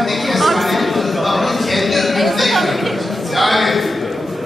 Kent'teki esmanenin tadını kendi önümüzde yapıyoruz. Yani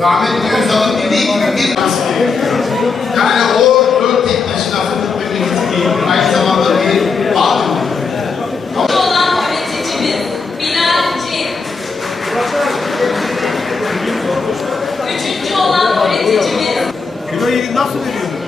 rahmetli Özal'ın dediği gibi bir yani o dört tek esnafın memleketi değil, aynı zamanda bir bağ olan öğreticimiz Bilal Cin. Üçüncü olan öğreticimiz Kiloyu nasıl veriyorsun?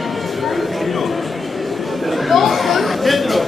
Pedro.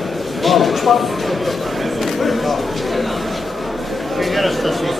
Şeker hastasıyım.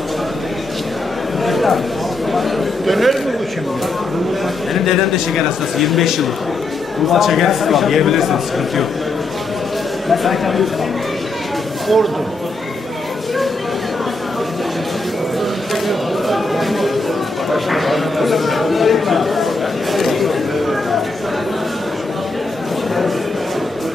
Döner mi bu şimdi? Benim dedem de şeker hastası 25 yıllık. Urfa şeker hastası. Yiyebilirsiniz sıkıntı yok. Ordu.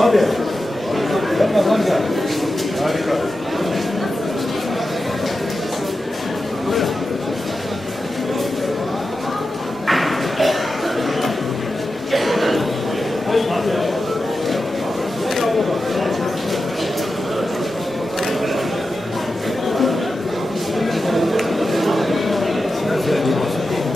Abi. Harika.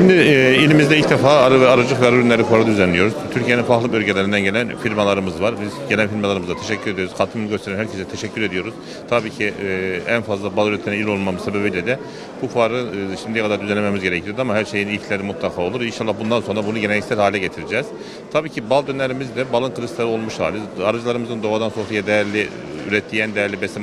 Şimdi e, ilimizde ilk defa arı ve arıcılık ve arı ürünleri fuarı düzenliyoruz. Türkiye'nin farklı bölgelerinden gelen firmalarımız var. Biz gelen firmalarımıza teşekkür ediyoruz. Katılım gösteren herkese teşekkür ediyoruz. Tabii ki e, en fazla bal üreten il olmamız sebebiyle de bu fuarı e, şimdiye kadar düzenlememiz gerekiyordu ama her şeyin ilkleri mutlaka olur. İnşallah bundan sonra bunu geleneksel hale getireceğiz. Tabii ki bal dönerimiz de balın kristali olmuş hali. Arıcılarımızın doğadan sofraya değerli ürettiği değerli besin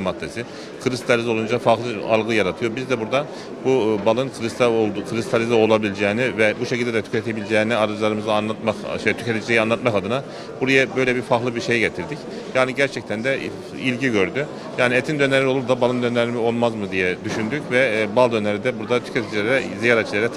maddesi. Kristalize olunca farklı algı yaratıyor. Biz de burada bu e, balın kristal oldu, kristalize olabileceğini ve bu şekilde de tüketebileceğini arıcılarımıza anlatmak, şey tüketiciye anlatmak adına buraya böyle bir farklı bir şey getirdik. Yani gerçekten de ilgi gördü. Yani etin döneri olur da balın döneri mi olmaz mı diye düşündük ve e, bal döneri de burada tüketicilere, ziyaretçilere e,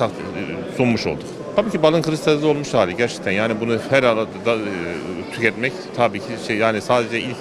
sunmuş olduk. Tabii ki balın kristalize olmuş hali gerçekten yani bunu her arada da, e, tüketmek tabii ki şey yani sadece ilk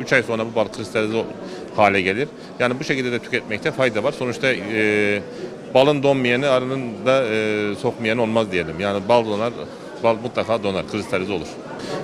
3 ay sonra bu bal kristalize hale gelir. Yani bu şekilde de tüketmekte fayda var. Sonuçta e, balın donmayanı arının da e, sokmayanı olmaz diyelim. Yani bal donar, bal mutlaka donar, kristalize olur.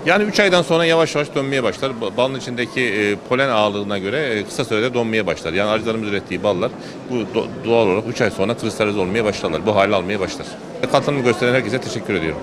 Yani 3 aydan sonra yavaş yavaş dönmeye başlar. Ba- Balın içindeki e, polen ağırlığına göre e, kısa sürede donmaya başlar. Yani arıcılarımız ürettiği ballar bu do- doğal olarak 3 ay sonra kristalize olmaya başlarlar. Bu hale almaya başlar. Katılım gösteren herkese teşekkür ediyorum.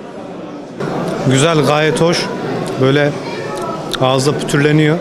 Güzel, gayet hoş. Böyle ağızda pütürleniyor.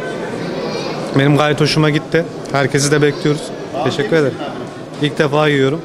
Benim gayet hoşuma gitti. Herkesi de bekliyoruz. Teşekkür ederim. İlk defa yiyorum.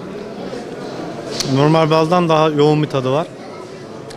Normal baldan daha yoğun bir tadı var.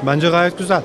Bence gayet güzel.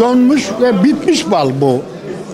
donmuş ve bitmiş bal bu.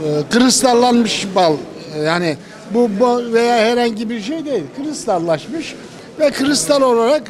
Ee, kristallanmış bal. Ee, Yani bu, veya herhangi bir şey değil. Kristallaşmış ve kristal olarak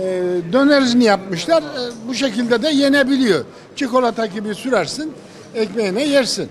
e, dönerini yapmışlar. E, bu şekilde de yenebiliyor. Çikolata gibi sürersin, ekmeğine yersin.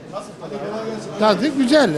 Tadı güzel. E,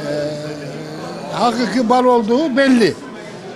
hakiki bal olduğu belli.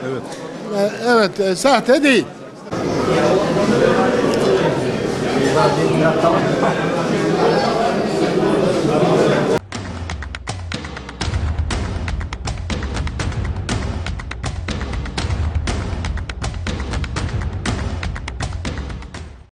Evet. evet, e, sahte değil.